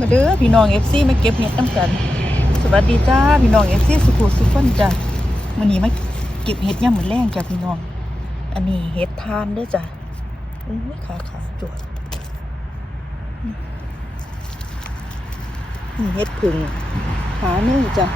มาเด้อพี่น้องเอฟซีมาเก็บเห็ดน้ำกัน สวัสดีจ้าพี่น้องเอฟซีสุขุสุขคนจ้ะมื้อนี้มาเก็บเห็ดย่ามมื้อแรงจ้ะพี่น้อง อันนี้เห็ดทานเด้อจ้ะอุ้ยขาขาจวดนี่เห็ดผึ่งขาหนึ่งจ้ะ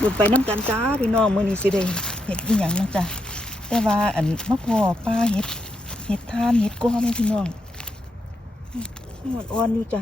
ดูไปน้ำกันจ้าพี่น้องมื้อนี้สิได้เห็ดอีหยังนะจ้ะแต่ว่าอันมะพร้าวป้าเห็ดเห็ดทานเห็ดก้อแม่พี่น้อง หมดอ่อนอยู่จ้ะ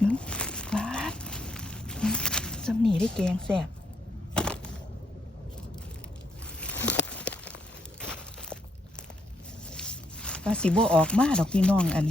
อืมว้าดอืมสำนีได้แกงแสบปลาสีบัวออกมาดอกพี่น้องอัน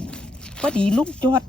พอดีลุงจอด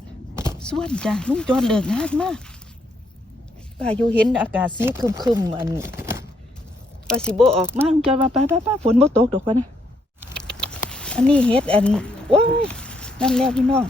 ส่วนจ้ะลุงจอดเลิกงานมากป้าอยู่เห็นอากาศสีคึมๆอันปลาสีบัวออกมาลุงจอดว่าไปไปไปฝนบ่ตกดอกวะนะ อันนี้เห็ดอันว้ายนั่นแล้วพี่น้อง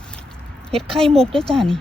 เห็ดไข่มุกด้วยจ้านี่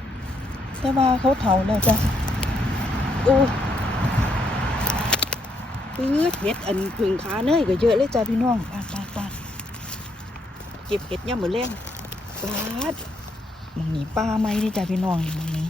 แต่ว่าเขาเถาแล้วจ้ะโอ้ปื๊ดเห็ดอันผึ่งขาเนยก็เยอะเลยจ้าพี่น้องปาดปาดปาดเก็บเห็ดย่ำเหมือนแรงปาดมองนี้ป้าไหมได้จ้าพี่น้องนี่หมองนี้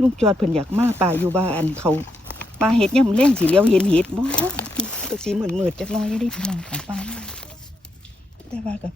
ลุงจอดเพิ่นอยากมาป่าอยู่บ้านเขา ปลาเห็ดย่ำเล่งสีเหลียวเห็นเห็ดบ่ก็สีเหมือนเหมือดจักน้อยอยู่ดิพี่น้องของปลาแต่ว่ากับ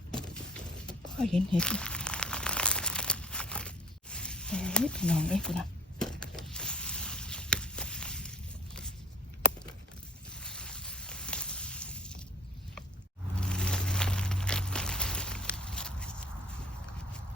พ่อเห็นเห็ดอยู่เฮ้ยพี่น้องเอ้ยกูนะ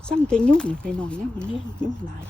ซ้ำแต่ยุ่งไปหน่อยเนี่ยมันเล่นยุ่งหลาย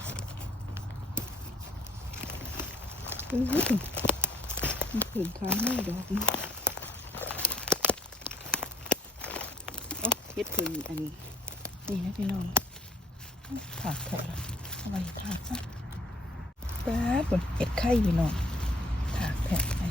เออมันถึงค้างไม่ดอกนะโอ้เฮ็ดถึงอันนี้ นี่นะพี่น้องถากถอดแล้วเอาไว้ถากซะแป๊บก่อนเห็ดไข่พี่น้องถากแผลไป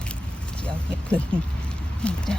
สิเอาเห็ดผึ่งนี่จ้ะ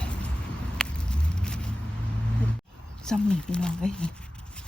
ซ้ำนี่พี่น้องไว้ยนี่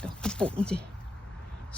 ดอกกระปุกสิ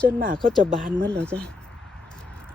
ส่วนมากเขาจะบานเหมือนเหรอจ้ะ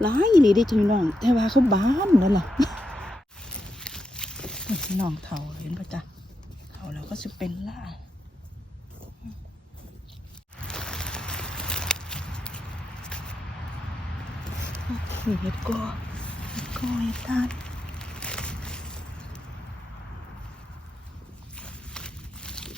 หลายอีนี่ดิจ้ะพี่น้อง แต่ว่าเขาบ้านนั่นแหละนี่พี่น้องเถาเห็นปะจ๊ะเถาแล้วก็จะเป็นล่าเห็ดกอเห็ดกอเห็ดทาน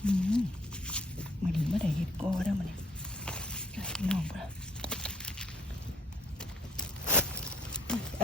อืมมาดีเมื่อใดเห็ดกอได้มาเนี่ยไก่พี่น้องปะ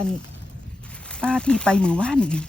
อันป้าที่ไปมือว่านนี่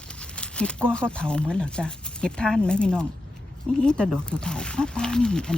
เห็ดก้อเขาเถาเหมือนเหรอจ้ะเห็ดท่านไหมพี่น้องนี่แต่ดอกเถาป้าป้านี่อัน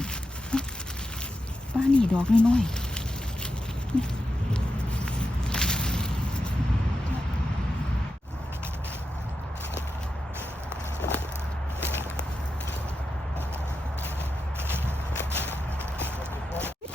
ป้านี่ดอกน้อย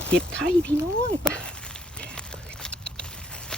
เห็ดไข่พี่น้อยป้า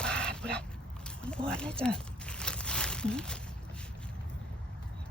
ป้าดูละมันอ้วนเลยจ้ะ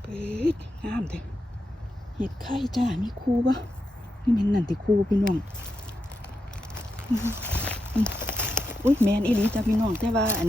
เปิดงามเถอะเห็ดไข่จ้า มีคูปะนี่เป็นนั่นติคูพี่น้องอุ้ยแมนอีหลีจ้าพี่น้องแต่ว่าอัน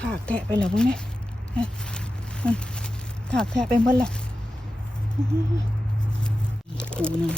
ถากแทะไปแล้วพวกนี้ฮะมันถากแทะไปหมดแล้วคูนึง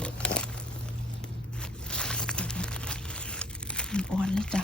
อ่อนแล้วจ้ะ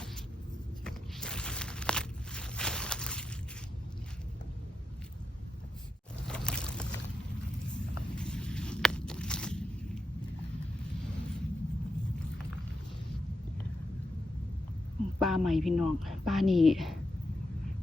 ปลาใหม่พี่น้องปลานี่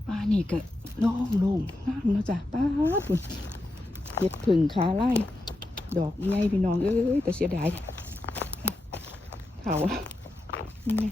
ปลานี่ก็โล่งโล่งงามเนาะจ้ะปลาปุ่นเห็ดผึ่งขาไล่ดอกใหญ่พี่น้องเอ้ยแต่เสียดายเขานี่ไง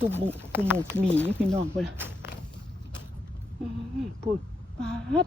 ตุ่มหมูตุ่มหมูหมีพี่น้องพุ่นน่ะอื้า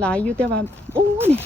หลายอยู่แต่ว่าโอ้เนี่ย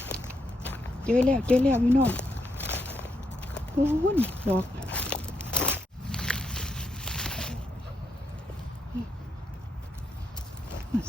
เจอแล้วเจอแล้วพี่น้อง วุ่นดอก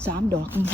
สามดอกอืม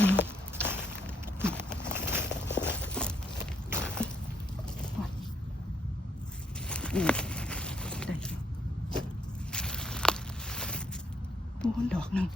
ได้โอ้ดอกหนึ่ง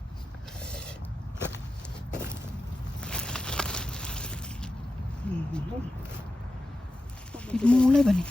เป็นมูเลยบ่เนี่ย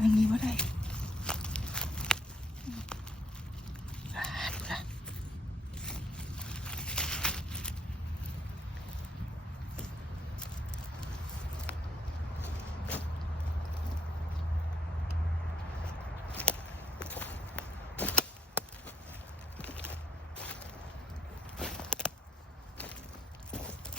อันนี้ว่าได้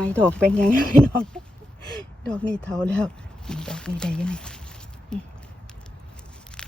ไงดอกเป็นยังไงพี่น้อง ดอกนี่เท่าแล้ว ดอกนี่ได้ยังไง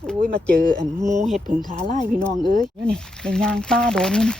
อุ้ยมาเจออันมูเห็ดผึ่งขาไล่พี่น้องเอ้ยเดี๋ยนี่เป็นยางป้าโดนนี่น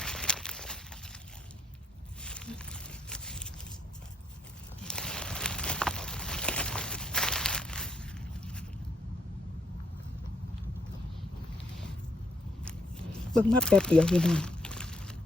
เบิ่งมาแป๊บเดียวพี่น้อง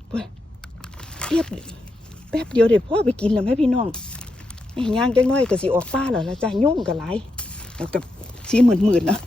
เว้ยเรียบ แป๊บเดียวเดี๋ยวพ่อไปกินแล้วแม่พี่น้องไอ้ย่างจังน้อยก็สิออกป้าแล้วละจ้ะโยุ่งกับหลายแล้วกับสีหมื่นๆนะ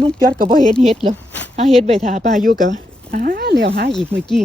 ลุงจอดก็บ่เห็นเห็ดแล้วหาเห็ดใบถาป้าอยู่กับหาแล้วหาอีกเมื่อกี้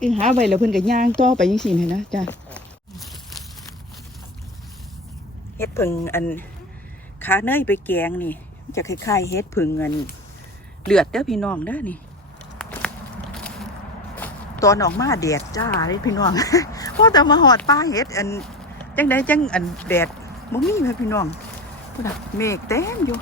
อีหาใบแล้วเพิ่นก็ย่างต่อไปจังซี่นี่นะจ้ะเห็ดผึ่งอันขาเนยไปแกงนี่ จะคล้ายๆเห็ดผึ่งอันเลือดเด้อพี่น้องเด้อนี่ตอนออกมาแดดจ้าเลยพี่น้อง พอแต่มาหอดป้าเห็ดอันจังใดจังอันแดดบ่มีแม่พี่น้องพุ่นน่ะเมฆเต็มอยู่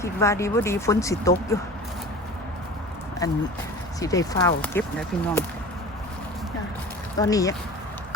คิดว่าดีบ่ดีฝนสิตกอยู่ อันสิได้เฝ้าวเก็บนะพี่น้องจ้ะตอนนี้อะ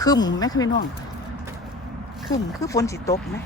ครึ้มแม่พี่น้องครึ้มคือฝนสิตกไหม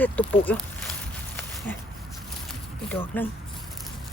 เตุปุอยู่เนี่ยอีดอกหนึง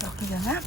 ดอกนี้ก็งาม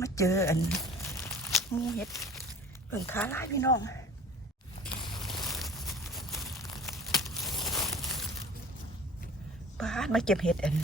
มาเจออันมูเห็ดเพิ่งขาลายพี่น้องป้าดมาเก็บเห็ดอัน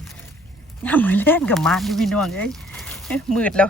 งามเหมือนแล่นกับมานอยู่พี่น้องเอ้ยเอ๊ะมืดแล้ว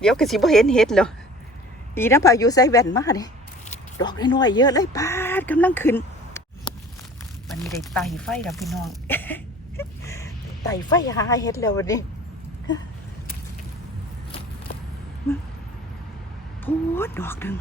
เดี๋ยวก็สิบ่เห็นเห็ดแล้ว ดีนะพายุใส่แว่นมากเนี่ยดอกน้อยๆเยอะเลยปาดกำลังขึ้นวันนี้ได้ไต่ไฟแล้วพี่น้องไต่ไฟหาเห็ดแล้ววันนี้พูดดอกหนึ่ง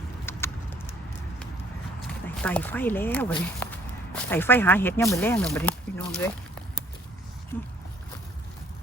ไต่ไฟแล้วบัดนี้ไต่ไฟหาเห็ดยังเหมือนแรงเลยบัดนี้พี่น้องเลย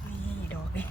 นี่ดอกนี่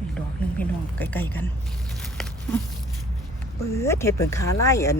นี่ดอกหนึ่งพี่น้อง ใกล้ๆกันเปิดเห็ดเปิดขาไล่อัน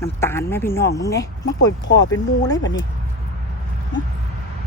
น้ำตาลแม่พี่น้องมึงไงมาปล่อยพ่อเป็นมูเลยแบัดนี้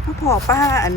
มาพ่อป้าอัน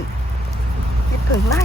เห็ดเปิงไล่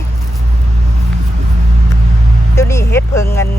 เดี๋ยวนี้เฮ็ดเพิงอัน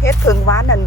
เฮ็ดเพิงหวานนั่น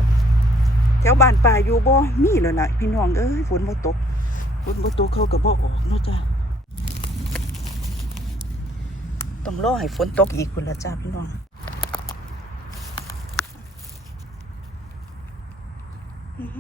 แถวบ้านป่าอยู่บ่มีเลยนะพี่น้องเอ้ยฝนบ่ตกฝนบ่ตกเขาก็บ่ออกเนาะจ้ะต้องรอให้ฝนตกอีกคุณละจ้าพี่น้องอื้อหือ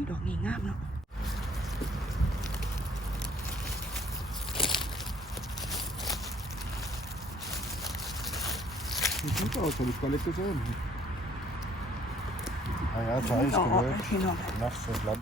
ดอกนี้งามเนาะ Sieht gut aus, habe ich gar nicht gesehen. Ah ja, da ist เอาออก gehört. พี่น้อง Nachts das Land.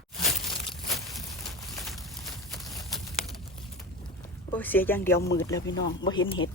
โอ้ยเสียอย่างเดียวมืดแล้วพี่น้องบ่เห็นเห็ด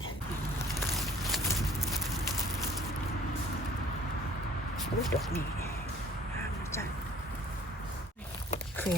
โอ้ยดอกนี้งามนะจ๊ะแฝ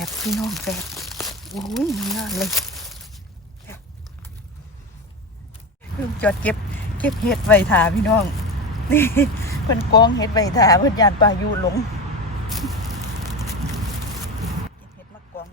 ดพี่น้องแฝดโอ้ยงามเลยลุงจอดเก็บ เก็บเห็ดไว้ถาพี่น้อง นี่เพิ่นกองเห็ดไว้ถาเพิ่นยานปลาอยู่หลงเก็บเห็ดมากอง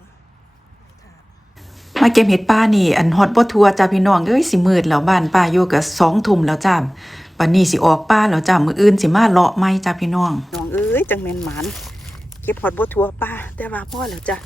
มาเก็บเห็ดป้านี่ อันฮอตบ่ทัวจ้าพี่น้องเอ้ยสิมืดแล้วบ้านป้าอยู่ก็สองทุ่มแล้วจ้าปันนี้สิออกป้าแล้วจ้ามื้ออื่นสิมาเลาะไม้จ้าพี่น้องน้องเอ้ยจังแม่นหมาน เก็บหอดบัวทัวป้าแต่ว่าพ่อแล้วจ้ะ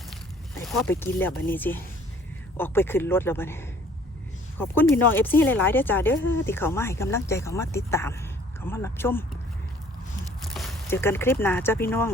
ไอพ่อไปกินแล้วบัดนี้สิออกไปขึ้นรถแล้วบัดนี้ขอบคุณพี่น้องเอฟซีหลายๆเด้อจ้าเด้อที่เขามาให้กำลังใจเขามาติดตาม เขามารับชม เจอกันคลิปหน้าจ้าพี่น้อง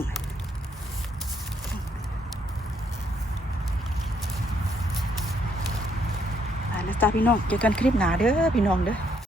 อันแล้วจ้าพี่น้องเจอกันคลิปหน้าเด้อพี่น้องเด้อ